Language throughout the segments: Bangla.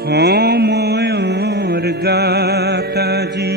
সময়ৰ গাতাজি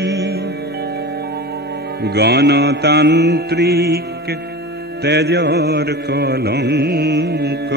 গণতান্ত্ৰিক তেজৰ কলংক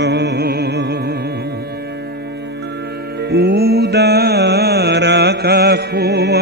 উদাৰ আকাশ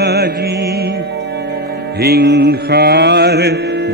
আজি হিংসাৰ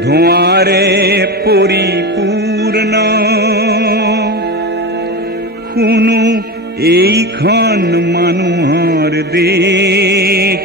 ধোঁৱাৰে পৰিপূৰ্ণ এইখন মানুহৰ দেশ।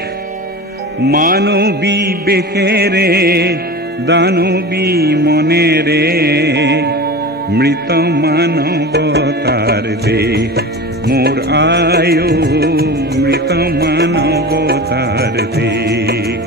মানৱী বেশেৰে দানৱী মনেৰে মৃত মানৱতাৰ দেশ। মোৰ আয়ো মৃত মানৱতাৰ দেশ।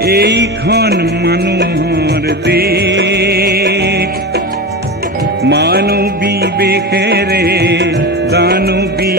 এইখন মানুহৰ দেশ। মানৱী বেশেৰে দানৱী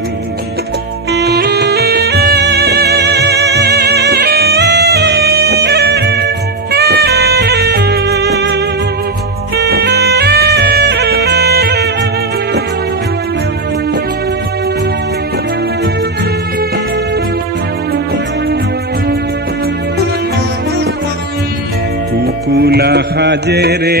কুকুলা হাজেরে,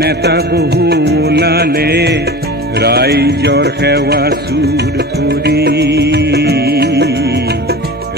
নেতা বহু লালে ৰাইজৰ সেৱা চুৰ কৰি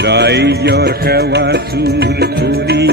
ৰাইজৰ সেৱা চুৰ কৰি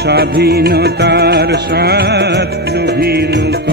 স্বাধীনতাৰ সাত লভিলো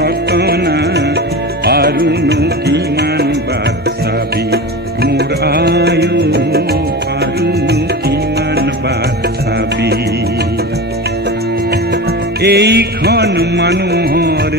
এইখন মানুহৰ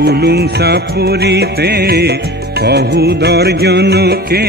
দেশ হুলুং চাপৰিতে সহুদৰজনকে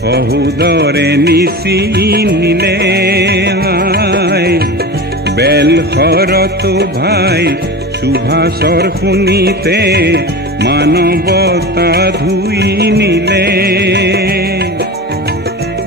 সহুদৰে নিচি নিলে। বেল শৰতো ভাই সুভাষৰ শুনিতে মানৱতা ধুই নিলে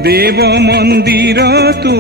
দেৱ মন্দিৰতো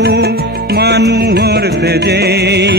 মানুহৰ তেজেই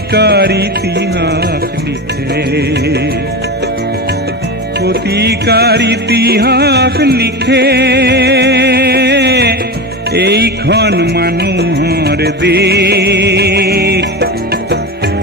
ক্ষতিকাৰ ইতিহাস লিখে। ক্ষতিকাৰ ইতিহাস লিখে। এইখন মানুহৰ দেশ।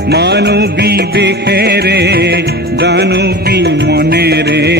মানৱী বেশেৰে দানৱী মনেৰে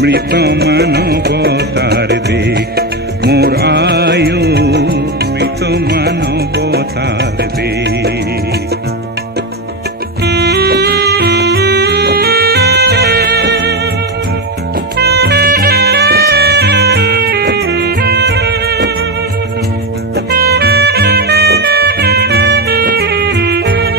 মৃত মানৱতাৰ দেশ। মোৰ আয়ু মৃত মানৱতাৰ দেশ।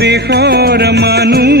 দেশৰ মানুহ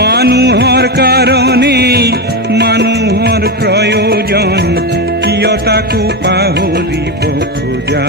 মানুহৰ কাৰণেই মানুহৰ প্ৰয়োজন কিয় তাকো পাহৰিব খোজা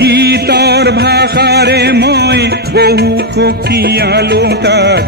গীতৰ ভাষাৰে মই বহু সখীয়ালো তাক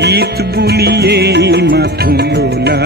গীত বুলিয়েই মাথো ললা।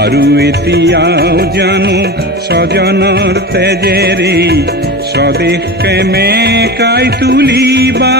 আৰু এতিয়াও জানো স্বজনৰ তেজেৰে স্বদেশ প্ৰেমে কাই তুলিবা।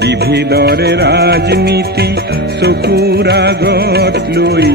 বিভেদৰ ৰাজনীতি চকুৰ আগত লৈ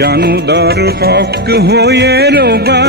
জানো দৰ্শক হৈয়ে ৰবা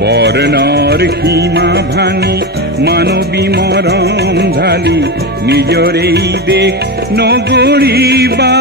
বৰ্ণৰ সীমা ভাঙি মানৱী মরম ঢালি নিজরেই দেখ নগরী বা।